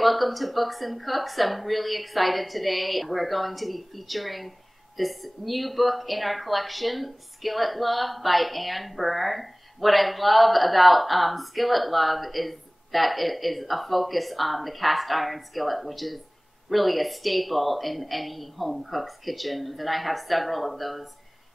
Welcome to Books and Cooks. I'm really excited today. We're going to be featuring this new book in our collection, Skillet Love by Anne Byrn. What I love about um, Skillet Love is that it is a focus on the cast iron skillet, which is really a staple in any home cook's kitchen. And I have several of those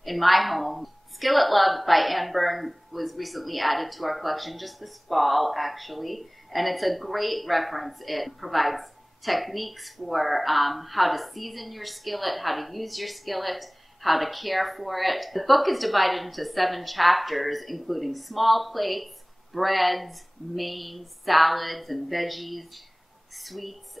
in my home. Skillet Love by Anne Byrn was recently added to our collection just this fall, actually. And it's a great reference. It provides techniques for um, how to season your skillet, how to use your skillet, how to care for it. The book is divided into seven chapters, including small plates, breads, mains, salads, and veggies, sweets,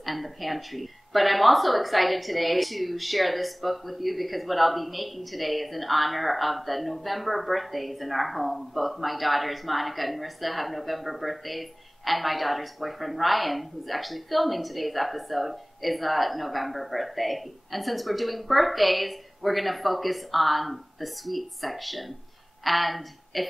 and the pantry. But I'm also excited today to share this book with you because what I'll be making today is in honor of the November birthdays in our home. Both my daughters, Monica and Marissa, have November birthdays, and my daughter's boyfriend Ryan, who's actually filming today's episode, is a November birthday. And since we're doing birthdays, we're going to focus on the sweet section. And if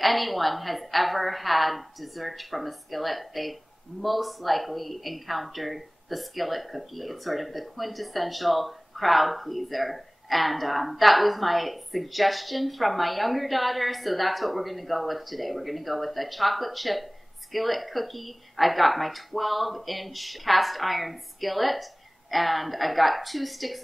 anyone has ever had dessert from a skillet, they've most likely encountered the skillet cookie. It's sort of the quintessential crowd pleaser. And um, that was my suggestion from my younger daughter, so that's what we're going to go with today. We're going to go with a chocolate chip skillet cookie. I've got my 12 inch cast iron skillet and I've got two sticks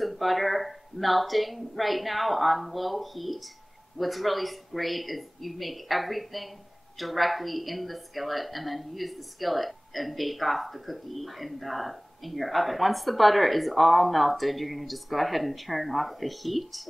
of butter melting right now on low heat. What's really great is you make everything directly in the skillet and then use the skillet and bake off the cookie in the in your oven. Once the butter is all melted, you're going to just go ahead and turn off the heat.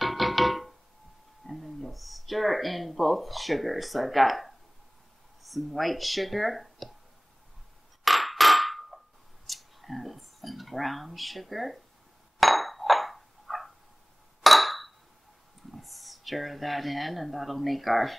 And then you'll stir in both sugars. So I've got some white sugar and some brown sugar. Stir that in and that'll make our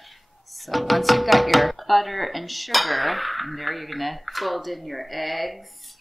so once you've got your butter and sugar in there, you're gonna fold in your eggs.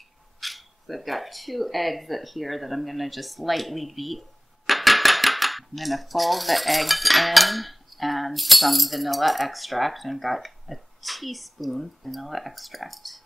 So I've got two eggs here that I'm gonna just lightly beat. I'm gonna fold the eggs in and some vanilla extract. I've got a teaspoon vanilla extract.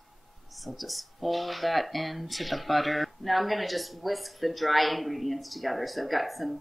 So just fold that into the butter. Now I'm gonna just whisk the dry ingredients together. So I've got some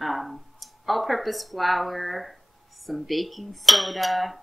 um, all-purpose flour, some baking soda,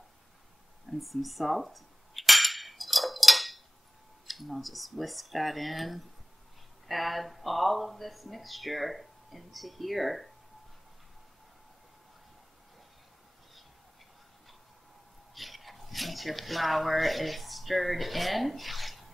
and some salt. And I'll just whisk that in. Add all of this mixture into here. Once your flour is stirred in,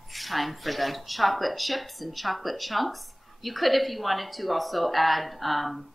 it's time for the chocolate chips and chocolate chunks. You could, if you wanted to, also add um,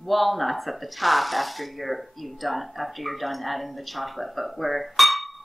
walnuts at the top after you're you've done after you're done adding the chocolate. But we're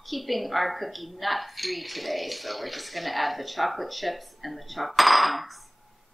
keeping our cookie nut free today, so we're just going to add the chocolate chips and the chocolate chunks.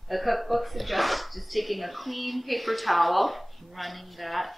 The cookbook suggests just taking a clean paper towel, running that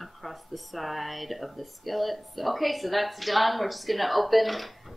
across the side of the skillet. So, okay, so that's done. We're just going to open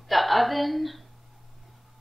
the oven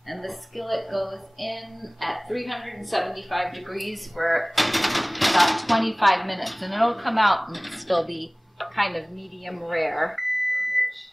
and the skillet goes in at 375 degrees for about 25 minutes and it'll come out and still be kind of medium rare.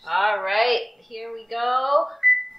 All right, here we go.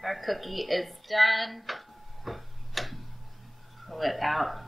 Our cookie is done. Pull it out.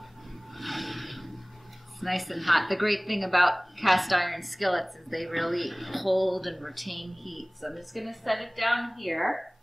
It's nice and hot. The great thing about cast iron skillets is they really hold and retain heat. So I'm just going to set it down here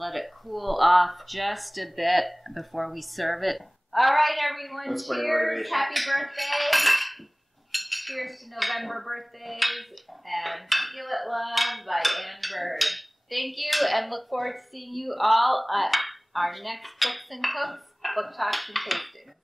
let it cool off just a bit before we serve it. All right, everyone, What's my cheers. Happy birthday. Cheers to November birthdays and Skillet Love by Anne Byrn. Thank you and look forward to seeing you all at our next Books and Cooks, Book Talks and Tasting.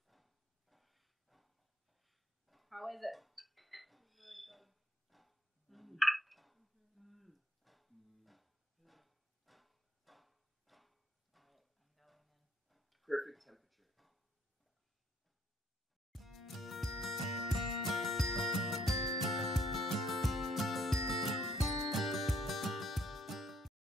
How is it?